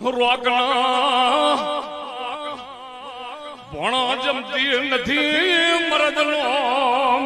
રોકણા ભણો જમતી નથી, મરદનો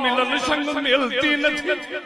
મિલન સંગ મેલતી નથી.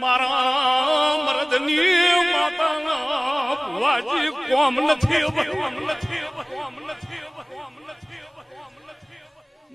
મારા મરદની માતાના ભુવાજી કોમ નથી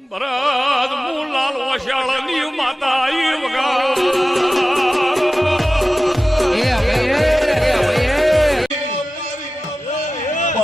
બરાદ હું લાલ વશાળની માતા વગા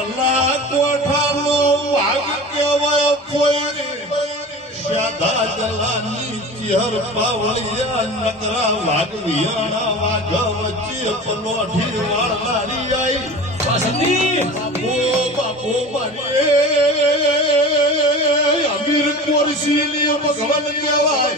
પલ્લા કોઠાનો વાઘ કહેવાય કોઈ શ્યાધા જલાની ચિહર પાવળિયા નકરા વાગવિયાણા વાઘવ વાઘ વચ્ચે પલોઠી વાળનારી આઈ. બાપો બાપો બને અમીર કોરસીની ભગવાન કહેવાય.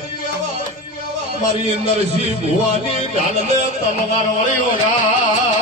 મારી નરસિંહ ભુવાની ઢાલને તલવાર વળી વગાડ